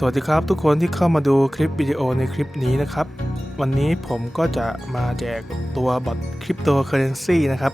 สวัสดีครับทุกคนที่เข้ามาดูคลิปวิดีโอในคลิปนี้นะครับ วันนี้ผมก็จะมาแจกตัวบอทคริปโตเคอเรนซีนะครับ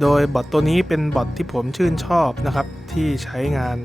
โดยบอทตัวนี้เป็นบอทที่ผมชื่นชอบนะครับ ที่ใช้งาน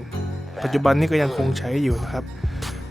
ปัจจุบันนี้ก็ยังคงใช้อยู่นะครับ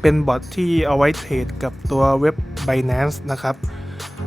เป็นบอทที่เอาไว้เทรดกับตัวเว็บ Binance นะครับ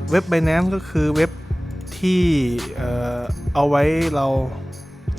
เว็บ Binance ก็คือเว็บที่เอาไว้เรา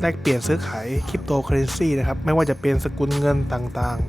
แลกเปลี่ยนซื้อขายคริปโตเคอเรนซีนะครับ ไม่ว่าจะเป็นสกุลเงินต่างๆ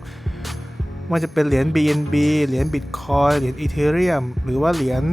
ว่าจะเป็นเหรียญ BNB เหรียญ Bitcoin เหรียญ Ethereum หรือว่าเหรียญ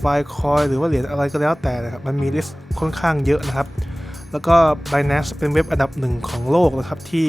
Filecoin หรือว่าเหรียญอะไรก็แล้วแต่นะครับ มันมีลิสต์ค่อนข้างเยอะนะครับ แล้วก็ Binance เป็นเว็บอันดับหนึ่งของโลกนะครับ ที่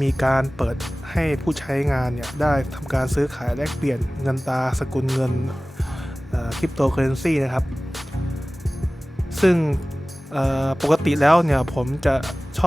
มีการเปิดให้ผู้ใช้งานเนี่ย ได้ทำการซื้อขายแลกเปลี่ยนเงินตราสกุลเงินคริปโตเคอเรนซีนะครับ ซึ่งปกติแล้วเนี่ยผมจะ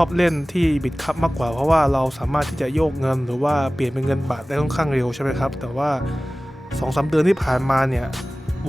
อบเล่นที่บิตคัพมากกว่า เพราะว่าเราสามารถที่จะโยกเงินหรือว่าเปลี่ยนเป็นเงินบาทได้ค่อนข้างเร็วใช่ไหมครับ แต่ว่า2อสเดือนที่ผ่านมาเนี่ย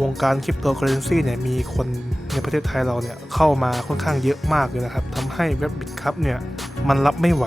วงการคริปโตเคอเรนซีเนี่ยมีคนในประเทศไทยเราเนี่ยเข้ามาค่อนข้างเยอะมากเลยนะครับทำให้เว็บบิตคัพเนี่ยมันรับไม่ไหว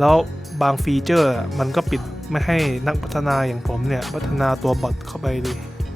แล้วบางฟีเจอร์มันก็ปิดไม่ให้นักพัฒนาอย่างผมเนี่ยพัฒนาตัวบอทเข้าไป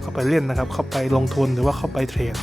เข้าไปเล่นนะครับ เข้าไปลงทุนหรือว่าเข้าไปเทรด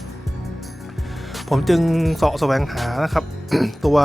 ผมจึงเสาะแสวงหานะครับ ตัว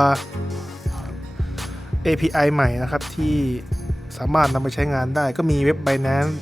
API ใหม่นะครับที่สามารถนำไปใช้งานได้ก็มีเว็บ Binance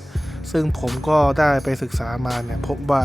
ซึ่งผมก็ได้ไปศึกษามาเนี่ยพบว่า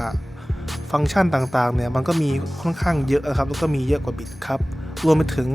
ฟังก์ชันต่างๆเนี่ยมันก็มีค่อนข้างเยอะนะครับ แล้วก็มีเยอะกว่าบิตครับ รวมไปถึง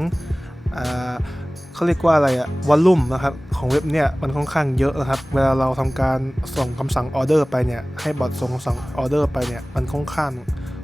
เขาเรียกว่าอะไรอะวอลลุ่มนะครับของเว็บเนี่ยมันค่อนข้างเยอะนะครับ เวลาเราทำการส่งคำสั่งออเดอร์ไปเนี่ยให้บอทส่งคำสั่งออเดอร์ไปเนี่ยมันค่อนข้าง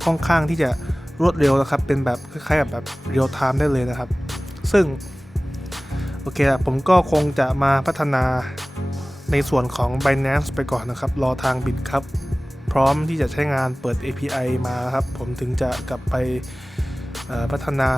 ค่อนข้างที่จะรวดเร็วนะครับเป็นแบบคล้ายๆกับแบบเรียลไทม์ได้เลยนะครับ ซึ่ง อเคผมก็คงจะมาพัฒนาในส่วนของ Binance ไปก่อนนะครับ รอทางบิตครับ พร้อมที่จะใช้งานเปิด API มาครับ ผมถึงจะกลับไปพัฒนา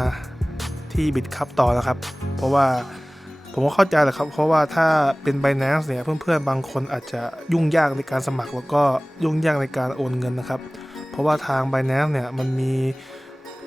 ที่บิตครับต่อนะครับ เพราะว่าผมก็เข้าใจแหละครับ เพราะว่าถ้าเป็น Binance เนี่ยเพื่อนๆ บางคนอาจจะยุ่งยากในการสมัครแล้วก็ยุ่งยากในการโอนเงินนะครับ เพราะว่าทาง Binance เนี่ยมันมี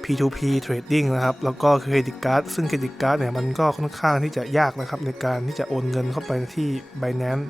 P2P Trading นะครับ แล้วก็เครดิตการ์ดซึ่งเครดิตการ์ดเนี่ยมันก็ค่อนข้างที่จะยากนะครับ ในการที่จะโอนเงินเข้าไปที่ Binance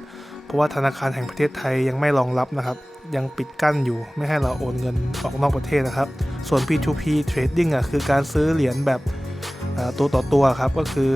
เพราะว่าธนาคารแห่งประเทศไทยยังไม่รองรับนะครับ ยังปิดกั้นอยู่ไม่ให้เราโอนเงินออกนอกประเทศนะครับ ส่วน P2P Trading อะคือการซื้อเหรียญแบบตัวต่อตัวครับก็คือ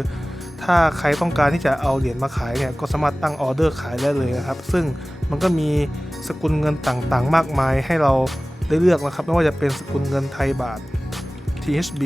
ถ้าใครต้องการที่จะเอาเหรียญมาขายเนี่ยก็สามารถตั้งออเดอร์ขายได้เลยนะครับ ซึ่งมันก็มีสกุลเงินต่างๆ มากมายให้เราได้เลือกนะครับ ไม่ว่าจะเป็นสกุลเงินไทยบาท THB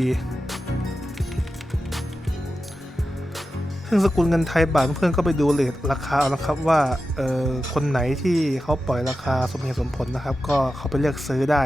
ซึ่งสกุลเงินไทยบาทเพื่อนก็ไปดูเลทราคาเอานะครับว่าเออคนไหนที่เขาปล่อยราคาสมเหตุสมผลนะครับ ก็เขาไปเลือกซื้อได้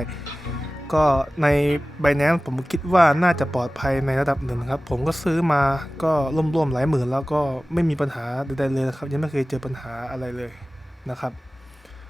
ก็ใน Binance ผมคิดว่าน่าจะปลอดภัยในระดับหนึ่งนะครับ ผมก็ซื้อมาก็ร่วมๆหลายหมื่นแล้วก็ไม่มีปัญหาใดๆเลยนะครับยังไม่เคยเจอปัญหาอะไรเลยนะครับ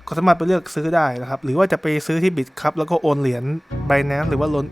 ก็สามารถไปเลือกซื้อได้นะครับ หรือว่าจะไปซื้อที่บิตครับแล้วก็โอนเหรียญ Binance หรือว่าโอน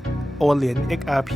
อนเหรียญ XRP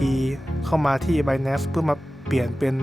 เข้ามาที่ Binance เพื่อมาเปลี่ยนเป็น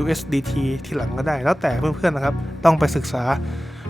USDT ที่หลังก็ได้ แล้วแต่เพื่อนๆนะครับ ต้องไปศึกษา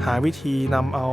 หาวิธีนำเอา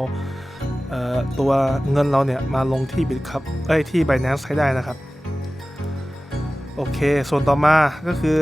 เออตัวเงินเราเนี่ย มาลงที่บิตครับเอ้ยที่ Binance ให้ได้นะครับ โอเค ส่วนต่อมาก็คือ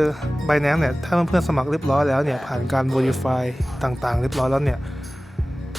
Binance เนี่ย ถ้าเพื่อนๆสมัครเรียบร้อยแล้วเนี่ย ผ่านการ Verify ต่างๆ เรียบร้อยแล้วเนี่ย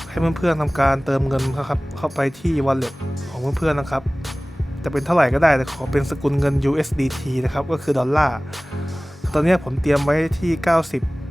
ให้เพื่อนๆทำการเติมเงินครับเข้าไปที่ wallet ของเพื่อนๆนะครับ จะเป็นเท่าไหร่ก็ได้แต่ขอเป็นสกุลเงิน USDT นะครับก็คือดอลลาร์ตอนนี้ผมเตรียมไว้ที่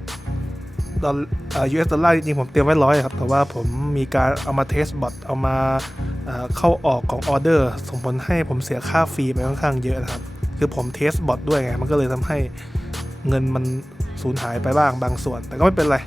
90ดอลเอ่อ US ดอลลาร์จริงๆผมเตรียมไว้ร้อยครับแต่ว่าผมมีการเอามาเทสบอทเอามาเข้าออกของออเดอร์ส่งผลให้ผมเสียค่าฟรีไปค่อนข้างเยอะนะครับคือผมเทสบอทด้วยไงมันก็เลยทำให้เงินมันสูญหายไปบ้างบางส่วน แต่ก็ไม่เป็นไร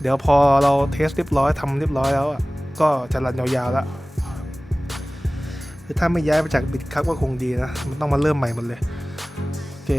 เดี๋ยวพอเราเทสเรียบร้อยทำเรียบร้อยแล้วก็จะรันยาวๆแล้ว คือถ้าไม่ย้ายไปจากบิตคัพก็คงดีนะ มันต้องมาเริ่มใหม่หมดเลย โอเค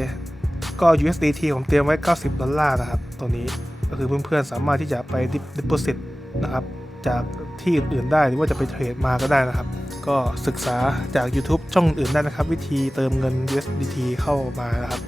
ก็ USDT ผมเตรียมไว้ 90 ดอลลาร์นะครับ ตัวนี้ ก็คือเพื่อนๆ สามารถที่จะไป deposit นะครับ จากที่อื่นๆได้ หรือว่าจะไปเทรดมาก็ได้นะครับ ก็ศึกษาจาก YouTube ช่องอื่นได้นะครับ วิธีเติมเงิน USDT เข้ามานะครับ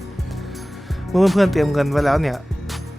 เมื่อเพื่อนๆ เตรียมเงินไว้แล้วเนี่ย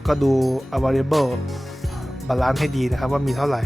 ก็ดู available บาลานซ์ให้ดีนะครับ ว่ามีเท่าไหร่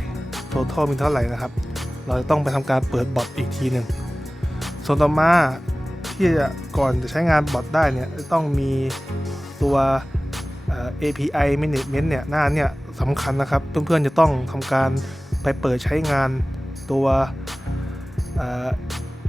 total มีเท่าไหร่นะครับ เราจะต้องไปทำการเปิดบอทอีกทีหนึ่ง ส่วนต่อมาที่จะก่อนจะใช้งานบอทได้เนี่ยจะต้องมีตัว API management เนี่ยหน้าเนี่ยสำคัญนะครับ เพื่อนๆจะต้องทำการไปเปิดใช้งานตัว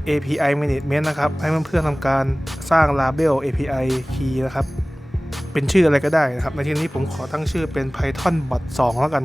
API management นะครับ ให้เพื่อนๆทำการสร้าง label API key นะครับ เป็นชื่ออะไรก็ได้นะครับ ในที่นี้ผมขอตั้งชื่อเป็น Python bot 2 แล้วกัน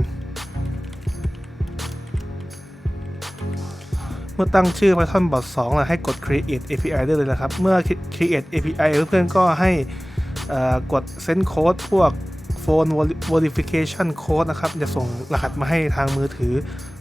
เมื่อตั้งชื่อ Python bot 2นะให้กด create API ได้เลยนะครับ เมื่อ create API เพื่อนๆก็ให้กด send code พวก phone verification code นะครับ จะส่งรหัสมาให้ทางมือถือ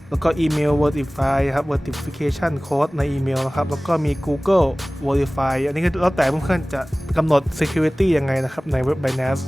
แล้วก็อีเมล verify ครับ verification code ในอีเมลนะครับ แล้วก็มี Google verify อันนี้ก็แล้วแต่เพื่อนๆจะกำหนด security ยังไงนะครับ ในเว็บ Binance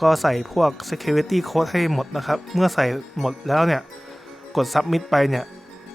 ก็ใส่พวก security code ให้หมดนะครับ เมื่อใส่หมดแล้วเนี่ย กด submit ไปเนี่ย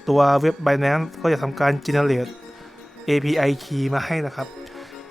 ตัวเว็บ Binance ก็จะทำการ generate API key มาให้นะครับ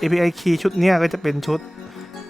API key ชุดนี้ก็จะเป็นชุด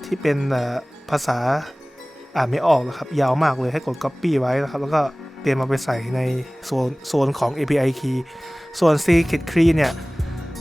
ที่เป็นภาษาอ่านไม่ออกนะครับ ยาวมากเลยให้กด copy ไว้นะครับ แล้วก็เตรียมมาไปใส่ในโซนโซนของ API key ส่วน secret key เนี่ย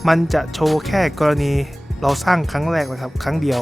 มันจะโชว์แค่กรณีเราสร้างครั้งแรกนะครับ ครั้งเดียว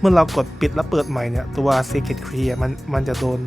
เมื่อเรากดปิดแล้วเปิดใหม่เนี่ย ตัว secret key มันมันจะโดน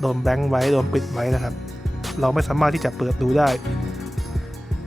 โดนแบงค์ไว้ โดนปิดไว้นะครับ เราไม่สามารถที่จะเปิดดูได้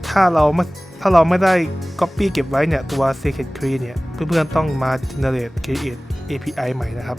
ถ้าเราไม่ถ้าเราไม่ได้ copy เก็บไว้เนี่ย ตัว secret key เนี่ย เพื่อนๆต้องมา generate create API ใหม่นะครับ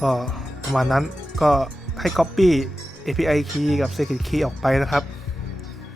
ก็ประมาณนั้นก็ให้ copy API key กับ secret key ออกไปนะครับ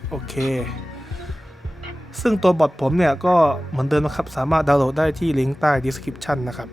โอเค ซึ่งตัวบอทผมเนี่ย ก็เหมือนเดิมนะครับ สามารถดาวน์โหลดได้ที่ลิงก์ใต้ description นะครับ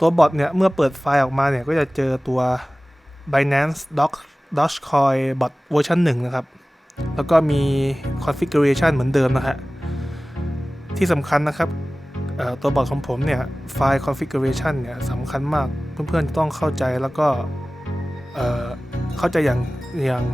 ตัวบอทเนี่ย เมื่อเปิดไฟล์ออกมาเนี่ย ก็จะเจอตัว Binance Doc Dogecoin bot เวอร์ชัน1นะครับ แล้วก็มี configuration เหมือนเดิมนะฮะ ที่สำคัญนะครับตัวบอทของผมเนี่ย ไฟล์ configuration เนี่ยสำคัญมาก เพื่อนๆต้องเข้าใจแล้วก็เข้าใจอย่างอย่าง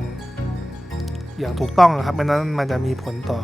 อย่างถูกต้องนะครับไม่นั้นมันจะมีผลต่อ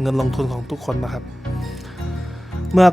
เงินลงทุนของทุกคนนะครับ เมื่อ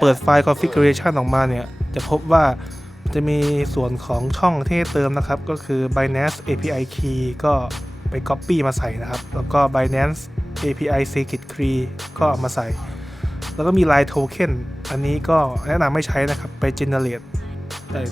เปิดไฟล์ configuration ออกมาเนี่ย จะพบว่า จะมีส่วนของช่องที่เติมนะครับ ก็คือ Binance API Key ก็ไป Copy มาใส่นะครับ แล้วก็ Binance API Secret Key ก็เอามาใส่ แล้วก็มี Line Token อันนี้ก็แนะนำไม่ใช้นะครับ ไป generate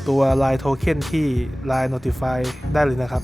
ตัว Line Token ที่ Line Notify ได้เลยนะครับ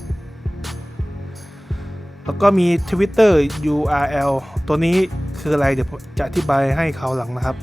แล้วก็มี Twitter URL ตัวนี้คืออะไรเดี๋ยวจะอธิบายให้เขาหลังนะครับ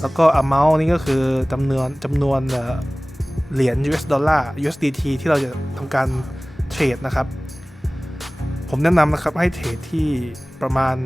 แล้วก็ amount นี่ก็คือจำนวนจำนวน เหรียญ US ดอลลาร์ USDT ที่เราจะทำการเทรดนะครับ ผมแนะนำนะครับให้เทรดที่ประมาณ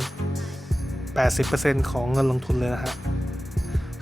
80%ของเงินลงทุนเลยนะฮะ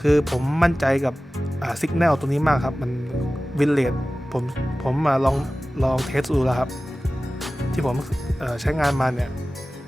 คือผมมั่นใจกับอ่า Signal ตัวนี้มากครับ มันวินเลทผมผมมาลองลองเทสดูแล้วครับ ที่ผมใช้งานมาเนี่ย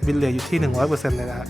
วินเลทอยู่ที่ 100%เลยนะฮะ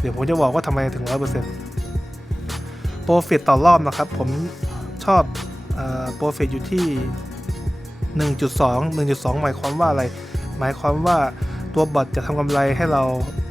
เดี๋ยวผมจะบอกว่าทำไมถึง 100% Profit ต่อรอบนะครับ ผมชอบ เอ่อ Profit อยู่ที่ 1.2 1.2 หมายความว่าอะไร หมายความว่าตัวบอทจะทำกำไรให้เรา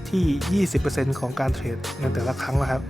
ที่ 20%ของการเทรดในแต่ละครั้งนะครับ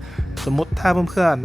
สมมติถ้าเพื่อน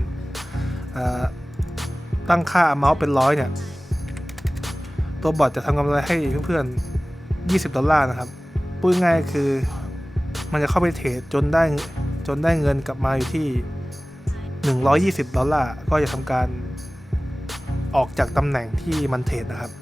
ๆเอ่อตั้งค่า amount เป็นร้อยเนี่ย ตัวบอทจะทำกำไรให้เพื่อนๆ 20 ดอลลาร์นะครับพูดง่ายคือมันจะเข้าไปเทรดจนได้จนได้เงินกลับมาอยู่ที่ 120 ดอลลาร์ก็จะทำการ ออกจากตำแหน่งที่มันเทรดนะครับ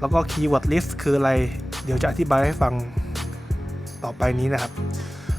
แล้วก็ keyword list คืออะไร เดี๋ยวจะอธิบายให้ฟังต่อไปนี้นะครับ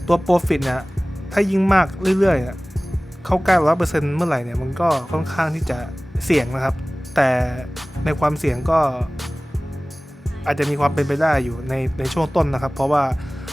ตัว profit เนี่ยถ้ายิ่งมากเรื่อยๆเยเข้าใกล้ร้อยเปอร์เซ็นต์เมื่อไหร่เนี่ย มันก็ค่อนข้างที่จะเสี่ยงนะครับ แต่ในความเสี่ยงก็ อาจจะมีความเป็นไปได้อยู่ในในช่วงต้นนะครับ เพราะว่า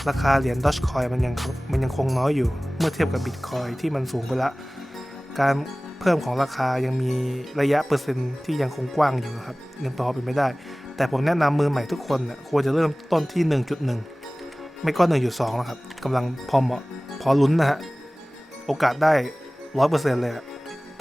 ราคาเหรียญ Dogecoin มันยังมันยังคงน้อยอยู่ เมื่อเทียบกับ Bitcoin ที่มันสูงไปละ การ เพิ่มของราคายังมีระยะเปอร์เซ็นต์ที่ยังคงกว้างอยู่นะครับยังพอเป็นไปได้ แต่ผมแนะนำมือใหม่ทุกคนนะควรจะเริ่มต้นที่ 1.1 ไม่ก็ 1.2 นะครับกำลังพอเหมาะพอลุ้นนะฮะโอกาสได้100%เลย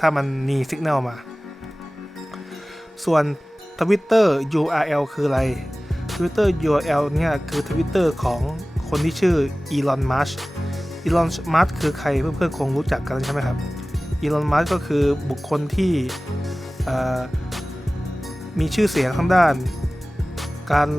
ถ้ามันมีสัญญาณมา ส่วน Twitter URL คืออะไร Twitter URL เนี่ยคือ Twitter ของคนที่ชื่อ Elon Musk Elon Musk คือใครเพื่อนๆคงรู้จักกันใช่ไหมครับ Elon Musk ก็คือบุคคลที่มีชื่อเสียงทางด้าน การ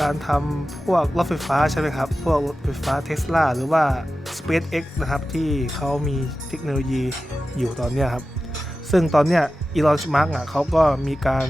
การทำพวกรถไฟฟ้าใช่ไหมครับ พวกรถไฟฟ้าเทสลาหรือว่า SpaceX นะครับ ที่เขามีเทคโนโลยีอยู่ตอนนี้ครับ ซึ่งตอนนี้อีลอนมาร์กอะเขาก็มีการ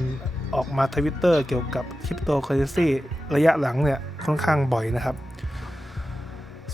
ออกมาทวิตเตอร์เกี่ยวกับคริปโตเคอเรนซีระยะหลังเนี่ยค่อนข้างบ่อยนะครับ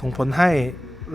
ส่งผลให้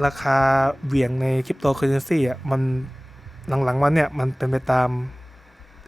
ราคาเหวี่ยงในคริปโตเคอเรนซีอะมันหลังๆวันเนี่ย มันเป็นไปตาม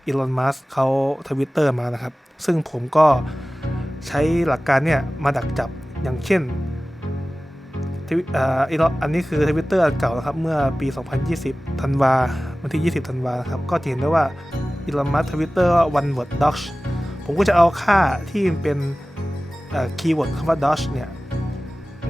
อีลอนมัสเขาทวิตเตอร์มานะครับ ซึ่งผมก็ใช้หลักการเนี่ย มาดักจับอย่างเช่นทวิตอีลอนอันนี้คือทวิตเตอร์เก่านะครับ เมื่อปี 2020ธันวาวันที่ 20ธันวานะครับ ก็จะเห็นได้ว่าอีลอนมัสทวิตเตอร์ว่า one word doge ผมก็จะเอาค่าที่เป็นคีย์เวิร์ดคำว่า doge เนี่ย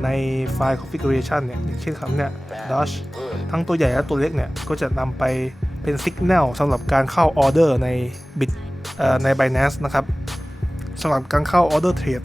ในไฟล์ configuration เนี่ยอย่างเช่นคำเนี่ย doge ทั้งตัวใหญ่และตัวเล็กเนี่ย ก็จะนำไปเป็น signal สำหรับการเข้าออเดอร์ใน bit ใน Binance นะครับสำหรับการเข้าออเดอร์เทรด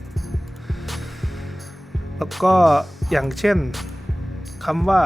แล้วก็อย่างเช่นคำว่า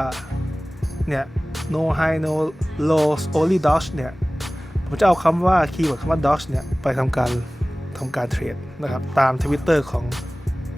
เนี่ย no high no low only doge เนี่ย ผมจะเอาคำว่าคีย์เวิร์ดคำว่า doge เนี่ย ไปทำการทำการเทรดนะครับ ตาม Twitter ของ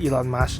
Elon Musk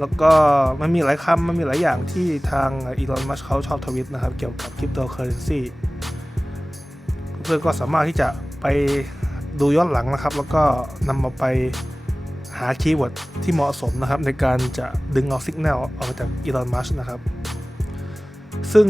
แล้วก็มันมีหลายคำมันมีหลายอย่างที่ทางอีลอนมัสเขาชอบทวิตนะครับ เกี่ยวกับคริปโตเคอเรนซีเพื่อนก็สามารถที่จะไปดูย้อนหลังนะครับ แล้วก็นำมาไปหาคีย์เวิร์ดที่เหมาะสมนะครับ ในการจะดึงเอาสัญญาณออกมาจากอีลอนมัสนะครับ ซึ่ง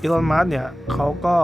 อีลอนมัสเนี่ยเขาก็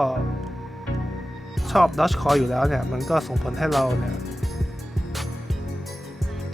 ชอบด o ชคอยอยู่แล้วเนี่ย มันก็ส่งผลให้เราเนี่ย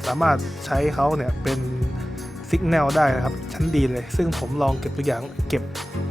สามารถใช้เขาเนี่ยเป็น สัญญาณได้นะครับ ชั้นดีเลย ซึ่งผมลองเก็บตัวอย่างเก็บ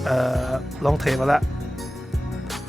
ออลองเทมาล้ว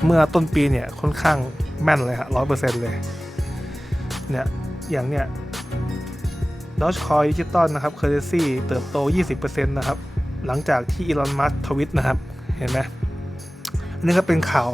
เมื่อต้นปีเนี่ยค่อนข้างแม่นเลยฮะร้อยเปอร์เซ็นต์เลย เนี่ย อย่างเนี่ยดอ g คอยดิจิตอลนะครับเคอร์เรซี่เติบโต 20%นะครับ หลังจากที่อีลอนมัสทวิตนะครับ เห็นไหมอันนี้ก็เป็นข่าว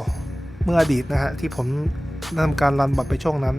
เมื่ออดีตนะฮะที่ผมทำการรันบัตรไปช่วงนั้น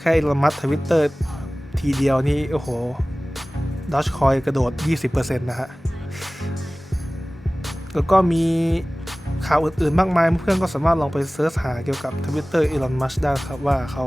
แค่อีลอนมัสทวิตเตอร์ทีเดียวนี่ โอ้โห ดอ g คอยกระโดด 20%นะฮะ แล้วก็มีข่าวอื่นๆ มากมาย เพื่อนก็สามารถลองไปเสิร์ชหาเกี่ยวกับทวิตเตอร์อีลอนมัสได้ครับว่าเขา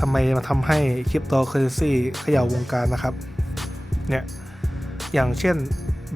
ทำไมมาทำให้คริปโตเคอเรนซีเขย่าวงการนะครับ เนี่ย อย่างเช่น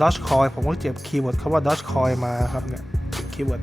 Dogecoin ผมก็เจ็บคีย์เวิร์ดคำว่า Dogecoin มาครับเนี่ยคีย์เวิร์ด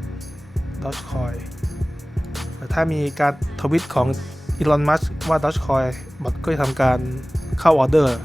Dogecoin แต่ถ้ามีการทวิตของอีลอนมัสว่า Dogecoin บอทก็จะทำการเข้าออเดอร์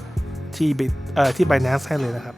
ที่เอ่อที่ Binance ให้เลยนะครับ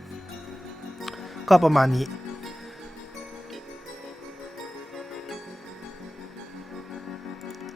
ก็ประมาณนี้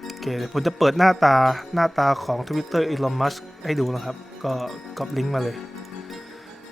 โอเคเดี๋ยวผมจะเปิดหน้าตาหน้าตาของ Twitter Elon Musk ให้ดูนะครับ ก็กดลิงก์มาเลย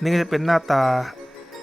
นี่ก็จะเป็นหน้าตา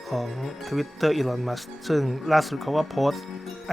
ของ Twitter Elon Musk ซึ่งล่าสุดเขาว่าโพสต์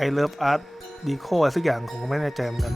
I love art deco อะไรสักอย่างผมก็ไม่แน่ใจเหมือนกัน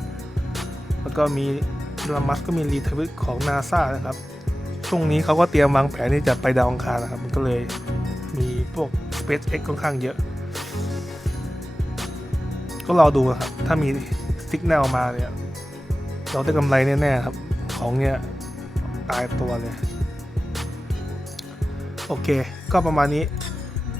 แล้วก็มี Elon Musk ก็มีรีทวิตของ NASA นะครับ ช่วงนี้เขาก็เตรียมวางแผนที่จะไปดาวอังคารนะครับ มันก็เลยมีพวก SpaceX ค่อนข้างเยอะ ก็รอดูนะครับ ถ้ามีสิกแนลมาเนี่ย เราได้กำไรแน่ๆครับ ของเนี่ยตายตัวเลย โอเค ก็ประมาณนี้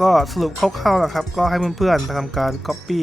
ก็สรุปคร่าวๆนะครับ ก็ให้เพื่อนๆไปทำการ Copy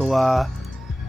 ตัว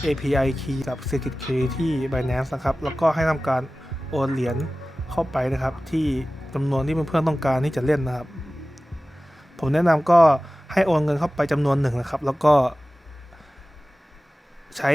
API key กับ Secret Key ที่ Binance นะครับ แล้วก็ให้ทำการโอนเหรียญ เข้าไปนะครับ ที่จำนวนที่เพื่อนๆต้องการที่จะเล่นนะครับ ผมแนะนำก็ให้โอนเงินเข้าไปจำนวนหนึ่งนะครับ แล้วก็ ใช้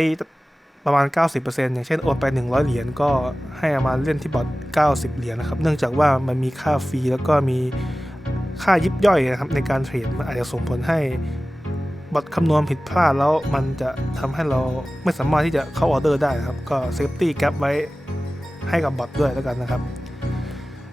ประมาณ 90%อย่างเช่นโอนไป 100 เหรียญก็ให้อามาเล่นที่บอท90 เหรียญนะครับ เนื่องจากว่ามันมีค่าฟรีแล้วก็มีค่ายิบย่อยนะครับในการเทรดมันอาจจะส่งผลให้บอทคำนวณผิดพลาดแล้วมันจะทำให้เราไม่สามารถที่จะเข้าออเดอร์ได้นะครับ ก็เซฟตี้แก p ไว้ให้กับบอทด้วยแล้วกันนะครับ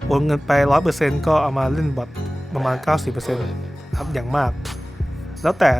โอนเงินไป 100%ก็เอามาเล่นบอทประมาณ 90%ครับอย่างมาก แล้วแต่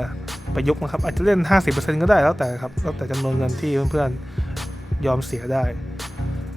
ประยุกต์นะครับอาจจะเล่น 50%ก็ได้แล้วแต่ครับแล้วแต่จำนวนเงินที่เพื่อนๆยอมเสียได้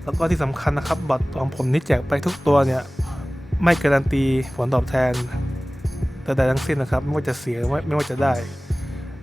แล้วก็ที่สำคัญนะครับบัตของผมนี่แจกไปทุกตัวเนี่ยไม่การันตีผลตอบแทนแต่ใดทั้งสิ้นนะครับ ไม่ว่าจะเสียไม่ไม่ว่าจะได้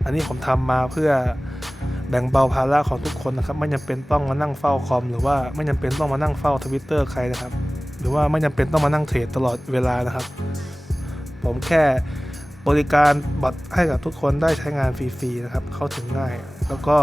อันนี้ผมทำมาเพื่อแบ่งเบาภาระของทุกคนนะครับ ไม่จำเป็นต้องมานั่งเฝ้าคอม หรือว่าไม่จำเป็นต้องมานั่งเฝ้าทวิตเตอร์ใครนะครับ รือว่าไม่จำเป็นต้องมานั่งเทรดตลอดเวลานะครับ ผมแค่บริการบัตรให้กับทุกคนได้ใช้งานฟรีๆนะครับ เข้าถึงง่าย แล้วก็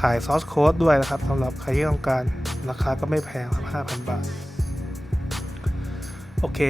ขายซอสโค้ดด้วยนะครับสำหรับใครที่ต้องการราคาก็ไม่แพงครับ5,000 บาท โอเค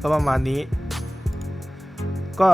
ก็ประมาณนี้ ก็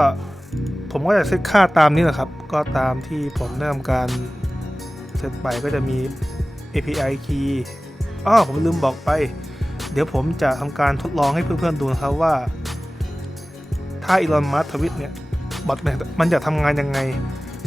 ผมก็จะเซตค่าตามนี้แหละครับ ก็ตามที่ผมได้ทำการเซตไปก็จะมี API key อ้อผมลืมบอกไป เดี๋ยวผมจะทำการทดลองให้เพื่อนๆดูนะครับว่า ถ้าอีลอน มัสทวิตเนี่ยบอทเนี่ยมันจะทำงานยังไง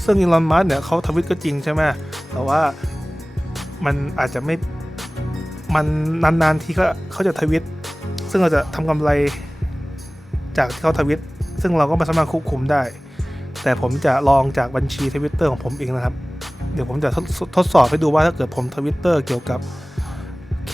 ซึ่งอีลอน มัสเนี่ยเขาทวิตก็จริงใช่ไหมแต่ว่ามันอาจจะไม่มันนานๆทีก็เขาจะทวิต ซึ่งเราจะทำกำไรจากที่เขาทวิต ซึ่งเราก็ไม่สามารถควบคุมได้ แต่ผมจะลองจากบัญชีทวิตเตอร์ของผมเองนะครับ เดี๋ยวผมจะทดทดสอบให้ดูว่าถ้าเกิดผมทวิตเตอร์เกี่ยวกับ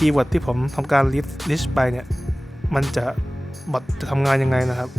คีย์เวิร์ดที่ผมทำการลิสต์ลิสต์ไปเนี่ย มันจะบอทจะทำงานยังไงนะครับ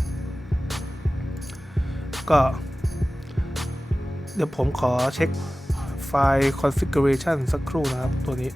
ก็ เดี๋ยวผมขอเช็คไฟล์ configuration สักครู่นะครับตัวนี้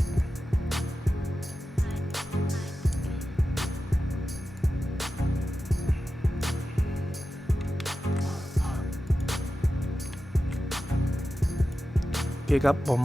โอเคครับผม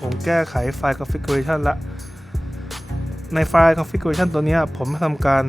ผมแก้ไขไฟล์ configuration ละ ในไฟล์ configuration ตัวนี้ผมทำการ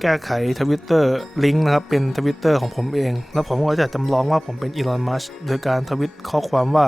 แก้ไขทวิตเตอร์ลิงก์นะครับ เป็นทวิตเตอร์ของผมเอง แล้วผมก็จะจำลองว่าผมเป็นอีลอนมัสโดยการทวิตข้อความว่า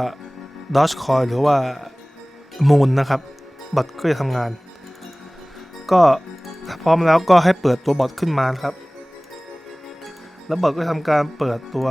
Dogecoin หรือว่า Moon นะครับบอทก็จะทำงาน ก็พร้อมแล้วก็ให้เปิดตัวบอทขึ้นมานครับ แล้วบอทก็ทำการเปิดตัว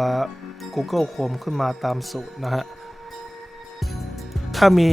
Google Chrome ขึ้นมาตามสูตรนะฮะ ถ้ามี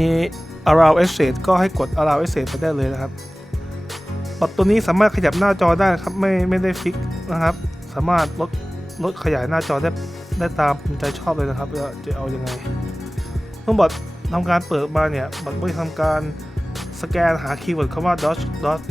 allow access ก็ให้กด allow access ไปได้เลยนะครับบอทตัวนี้สามารถขยับหน้าจอได้ครับไม่ไม่ได้ฟิกนะครับ สามารถลดลดขยายหน้าจอได้ได้ตามใจชอบเลยนะครับจะเอายังไงเมื่อบอททำการเปิดมาเนี่ยบอทก็จะทำการสแกนหาคีย์เวิร์ดคำว่า doge doge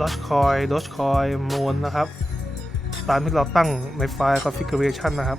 dogecoin dogecoin moon นะครับตามที่เราตั้งในไฟล์ configuration นะครับ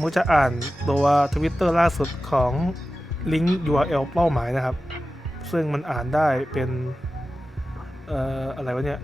มันจะอ่านตัว Twitter ล่าสุดของ ลิงก์ URL เป้าหมายนะครับ ซึ่งมันอ่านได้เป็น เอ่อ อะไรวะเนี่ย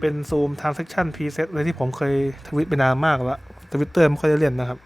เป็น Zoom Transaction Preset เลยที่ผมเคยทวิตไปนานมากแล้วทวิตเตอร์ไม่ค่อยได้เล่นนะครับ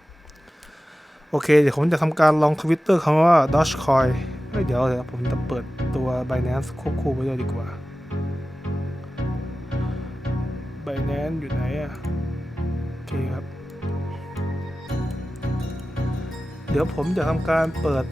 โอเค เดี๋ยวผมจะทำการลองทวิตเตอร์คำว่า Dogecoin เดี๋ยวเดี๋ยวผมจะเปิดตัว Binance ควบคู่ไว้ด้วยดีกว่า Binance อยู่ไหนอะโอเคครับ เดี๋ยวผมจะทำการเปิด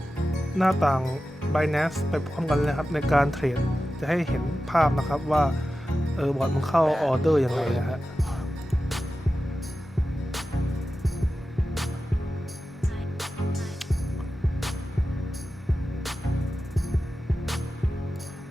หน้าต่าง Binance ไปพร้อมกันเลยครับในการเทรดจะให้เห็นภาพนะครับว่าเออบอร์ดมันเข้าออเดอร์ยังไงนะฮะ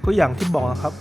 ก็อย่างที่บอกนะครับ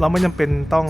เราไม่จำเป็นต้อง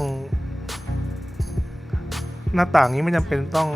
หน้าต่างนี้ไม่จำเป็นต้อง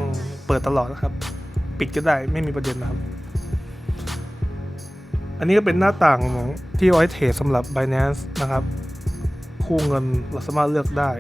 เปิดตลอดนะครับ ปิดก็ได้ไม่มีประเด็นนะครับ อันนี้ก็เป็นหน้าต่างของที่ไว้เทรดสำหรับ Binance นะครับ คู่เงินเราสามารถเลือกได้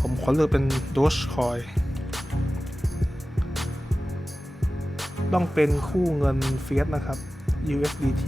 ผมขอเลือกเป็น Dogecoin ต้องเป็นคู่เงินเฟียสนะครับ USDT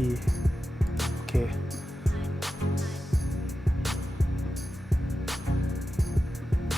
โอเค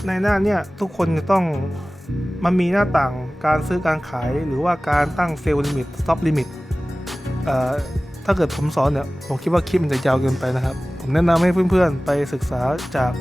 ในหน้าเนี่ยทุกคนจะต้องมันมีหน้าต่างการซื้อการขายหรือว่าการตั้งเซลล์ลิมิต stop limit เอ่อ ถ้าเกิดผมสอนเนี่ย ผมคิดว่าคลิปมันจะยาวเกินไปนะครับ ผมแนะนำให้เพื่อนๆ ไปศึกษาจาก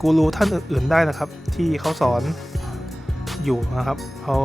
กูรูท่านอื่นๆได้นะครับ ที่เขาสอนอยู่นะครับเขา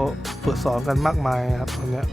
เปิดสอนกันมากมายนะครับตรงเนี้ย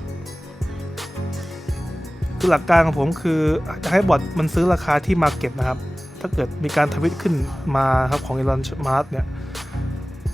คือหลักการของผมคือจะให้บอทมันซื้อราคาที่มาเก็ตนะครับ ถ้าเกิดมีการทวิตขึ้นมาครับของ Elon Musk เนี่ย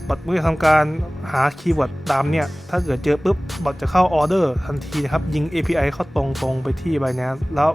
บอทมันจะทำการหาคีย์เวิร์ดตามเนี่ย ถ้าเกิดเจอปุ๊บบอทจะเข้าออเดอร์ทันทีนะครับ ยิง API เข้าตรงตรงไปที่ Binance แล้ว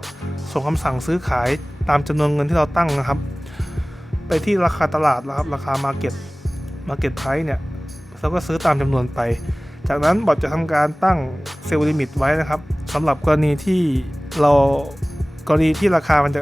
ส่งคำสั่งซื้อขายตามจำนวนเงินที่เราตั้งนะครับ ไปที่ราคาตลาดนะครับ ราคา Market Market Price เนี่ยเราก็ซื้อตามจำนวนไป จากนั้นบอทจะทำการตั้งเซลล์ลิมิตไว้นะครับสำหรับกรณีที่เรากรณีที่ราคามันจะ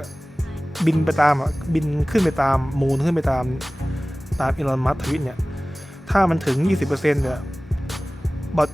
บินไปตามอะบินขึ้นไปตามมูลขึ้นไปตามตามอีลอนมัสทวิตเนี่ย ถ้ามันถึง 20%เนี่ยบอท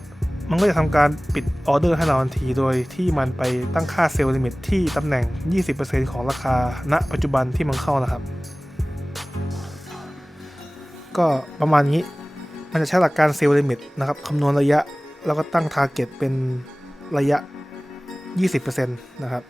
มันก็จะทำการปิดออเดอร์ให้เราทันทีโดยที่มันไปตั้งค่าเซลล์ลิมิตที่ตำแหน่ง 20%ของราคาณปัจจุบันที่มันเข้านะครับ ก็ประมาณนี้มันจะใช้หลักการเซลล์ลิมิตนะครับคำนวณระยะ แล้วก็ตั้งทาร์เก็ตเป็นระยะ 20%นะครับ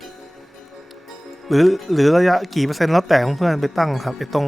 หรือหรือระยะกี่เปอร์เซ็นต์แล้วแต่เพื่อนไปตั้งครับไอ้ตรง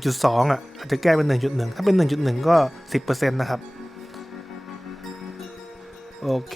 1.2 อะอาจจะแก้เป็น 1.1 ถ้าเป็น 1.1 ก็ 10%นะครับ โอเค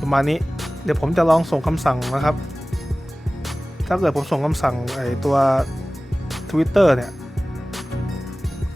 ประมาณนี้เดี๋ยวผมจะลองส่งคำสั่งนะครับ ถ้าเกิดผมส่งคำสั่งไอ้ตัว Twitter เนี่ย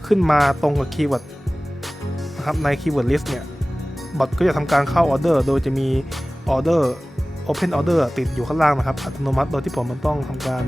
ขึ้นมาตรงกับคีย์เวิร์ดนะครับในคีย์เวิร์ดลิสต์เนี่ยบอทก็จะทำการเข้าออเดอร์โดยจะมีออเดอร์ Open Order ติดอยู่ข้างล่างนะครับ อัตโนมัติโดยที่ผมมันต้องทำการ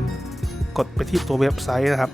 กดไปที่ตัวเว็บไซต์นะครับ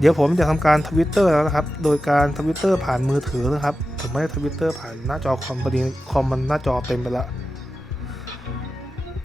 เดี๋ยวผมจะทำการทวิตเตอร์แล้วนะครับ โดยการทวิตเตอร์ผ่านมือถือนะครับ ผมไม่ได้ทวิตเตอร์ผ่านหน้าจอคอมพอดีคอมมันหน้าจอเต็มไปแล้ว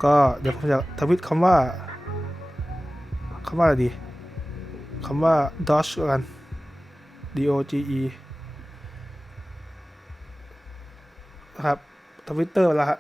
ก็เดี๋ยวผมจะทวิตคำว่าคำว่าอะไรดีคำว่า Doge กัน D O G E นะครับทวิตเตอร์แล้วครับ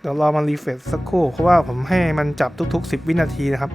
เดี๋ยวรอมันรีเฟรชสักครู่ เพราะว่าผมให้มันจับทุก ๆ 10 วินาทีนะครับ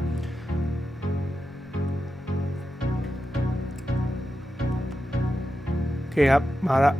โอเคครับ มาล้ว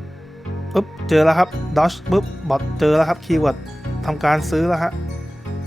ปุ๊บเจอแล้วครับดอชปุ๊บบอทเจอแล้วครับคีย์เวิร์ดทำการซื้อแล้วฮะ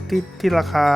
ที่ที่ราคา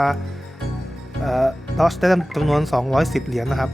ดอชได้จำนวน 210 เหรียญนะครับ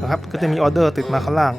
นะครับ ก็จะมีออเดอร์ติดมาข้างล่าง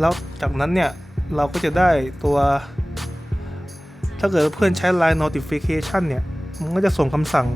แล้วจากนั้นเนี่ย เราก็จะได้ตัว ถ้าเกิดเพื่อนใช้ Line Notification เนี่ย มันก็จะส่งคำสั่ง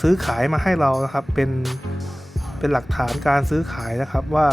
ซื้อขายมาให้เรานะครับ เป็น เป็นหลักฐานการซื้อขายนะครับว่า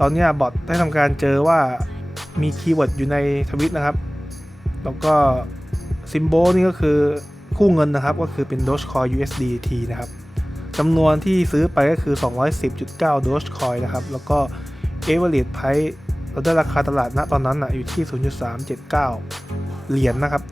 ตอนนี้บอทได้ทำการเจอว่ามีคีย์เวิร์ดอยู่ในทวิตนะครับ แล้วก็ซิมโบลนี่ก็คือคู่เงินนะครับ ก็คือเป็น Dogecoin USDT นะครับจำนวนที่ซื้อไปก็คือ 210.9 Dogecoin นะครับ แล้วก็ Average Price เราได้ราคาตลาดณตอนนั้นนะอยู่ที่ 0.379 เหรียญนะครับ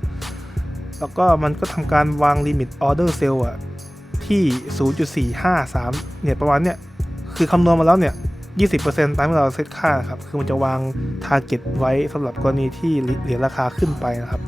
แล้วก็มันก็ทำการวางลิมิตออเดอร์เซลอะที่ 0.453 เนี่ยประมาณเนี้ยคือคำนวณมาแล้วเนี่ย 20%ตามที่เราเซตค่าครับ คือมันจะวาง t a r g e t ไว้สำหรับกรณีที่เหรียญราคาขึ้นไปนะครับ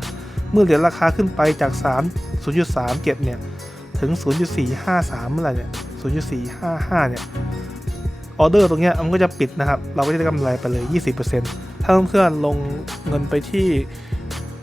เมื่อเหรียญราคาขึ้นไปจาก 3 0.37 เนี่ย ถึง 0.453 เมื่อไหร่เนี่ย 0.455 เนี่ย ออเดอร์ตรงเนี้ยมันก็จะปิดนะครับ เราก็จะได้กำไรไปเลย 20%ถ้าเพื่อนๆลงเงินไปที่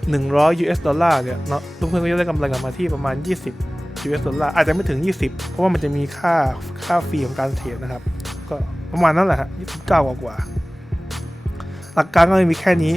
100 US ดอลลาร์เนี่ยเนาะเพื่อนๆก็จะได้กำไรกลับมาที่ประมาณ 20 US ดอลลาร์อาจจะไม่ถึง 20 เพราะว่ามันจะมีค่าค่าฟรีของการเทรดนะครับ ก็ประมาณนั้นแหละฮะ29กว่ากว่า หลักการก็มีแค่นี้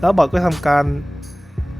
แล้วบอทก็ทำการ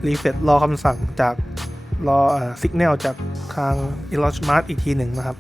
รีเฟรชรอคำสั่งจากรอสัญญาณจากทาง Elon Musk อีกทีหนึ่งนะครับ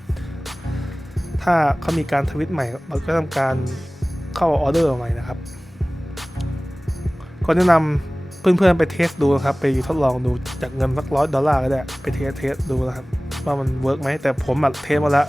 ถ้าเขามีการทวิตใหม่บอทก็ทำการเข้าออเดอร์ใหม่นะครับก็แนะนำ เพื่อนๆไปเทสดูนะครับ ไปทดลองดูจากเงินสักร้อยดอลลาร์ก็ได้ ไปเทสเทสดูนะครับ ว่ามันเวิร์กไหมแต่ผมอัดเทสมาแล้ว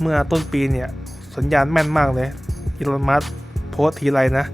เมื่อต้นปีเนี่ย สัญญาณแม่นมากเลยอีลอนมัสโพสทีไรนะ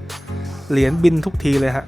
เหรียญบินทุกทีเลยฮะ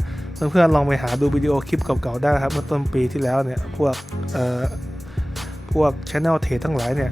เพื่อนๆลองไปหาดูวิดีโอคลิปเก่าๆได้ครับ เมื่อต้นปีที่แล้วเนี่ย พวกเอ่อพวกช anel เทรดทั้งหลายเนี่ย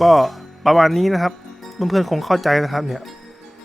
ก็ประมาณนี้นะครับ เพื่อนๆคงเข้าใจนะครับเนี่ย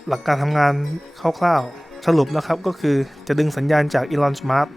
หลักการทำงานคร่าวๆ สรุปนะครับก็คือจะดึงสัญญาณจาก Elon Musk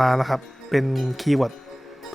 มานะครับ เป็นคีย์เวิร์ด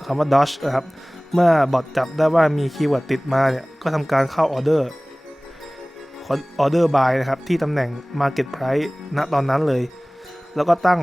คำว่า Doge นะครับ เมื่อบอทจับได้ว่ามีคีย์เวิร์ดติดมาเนี่ย ก็ทำการเข้าออเดอร์ออเดอร์บายนะครับ ที่ตำแหน่ง Market Price ณตอนนั้นเลย แล้วก็ตั้ง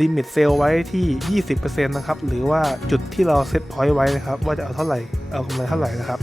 ลิมิตเซลไว้ที่ 20%นะครับ หรือว่าจุดที่เราเซตพอยต์ไว้นะครับ ว่าจะเอาเท่าไหร่ เอากำไรเท่าไหร่นะครับ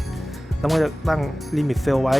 แล้วก็จะตั้งลิมิตเซลไว้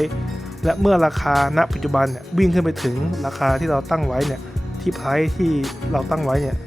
และเมื่อราคาณปัจจุบันเนี่ยวิ่งขึ้นไปถึงราคาที่เราตั้งไว้เนี่ย ที่ไพร์ที่เราตั้งไว้เนี่ย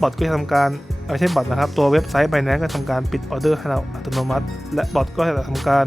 บอทก็จะทำการไม่ใช่บอทนะครับ ตัวเว็บไซต์ Binance ก็ทำการปิดออเดอร์ให้เราอัตโนมัติ และบอทก็จะทำการ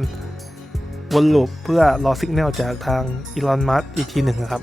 วนลูปเพื่อรอสัญญาณจากทางอีลอนมัสอีกทีหนึ่งนะครับ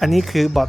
อันนี้คือบอท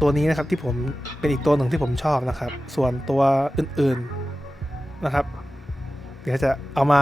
ตัวนี้นะครับที่ผมเป็นอีกตัวหนึ่งที่ผมชอบนะครับ ส่วนตัวอื่นๆนะครับ เดี๋ยวจะเอามา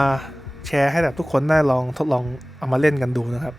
แชร์ให้แบบทุกคนได้ลองทดลองเอามาเล่นกันดูนะครับ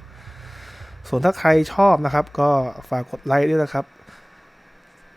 ส่วนถ้าใครชอบนะครับ ก็ฝากกดไลค์ด้วยนะครับ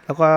แล้วก็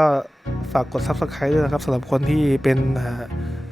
ฝากกด Subscribe ด้วยนะครับสำหรับคนที่เป็น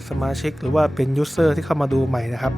สมาชิก หรือว่าเป็นยูเซอร์ที่เข้ามาดูใหม่นะครับ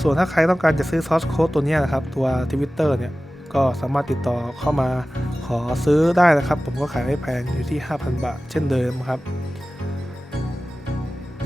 ส่วนถ้าใครต้องการจะซื้อซอสโค้ดตัวนี้นะครับ ตัว Twitter เนี่ยก็สามารถติดต่อเข้ามาขอซื้อได้นะครับ ผมก็ขายไม่แพงอยู่ที่ 5,000 บาท เช่นเดิมครับ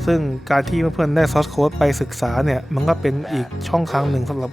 ซึ่งการที่เพื่อนๆได้ซอสโค้ดไปศึกษาเนี่ย มันก็เป็นอีกช่องทางหนึ่งสำหรับ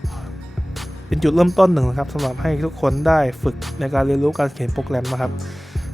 เป็นจุดเริ่มต้นหนึ่งนะครับสำหรับให้ทุกคนได้ฝึกในการเรียนรู้การเขียนโปรแกรมนะครับ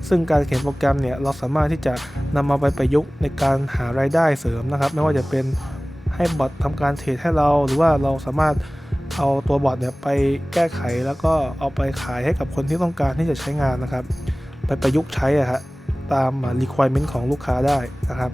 ซึ่งการเขียนโปรแกรมเนี่ยเราสามารถที่จะนำมาไปประยุกต์ในการหารายได้เสริมนะครับ ไม่ว่าจะเป็นให้บอททำการเทรดให้เรา หรือว่าเราสามารถเอาตัวบอทเนี่ยไปแก้ไขแล้วก็เอาไปขายให้กับคนที่ต้องการที่จะใช้งานนะครับ ไปประยุกต์ใช้อะฮะตามอ่า requirement ของลูกค้าได้นะครับ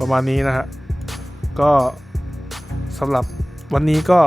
ประมาณนี้นะฮะก็ สำหรับวันนี้ก็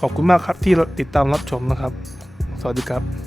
ขอบคุณมากครับที่ติดตามรับชมนะครับ สวัสดีครับ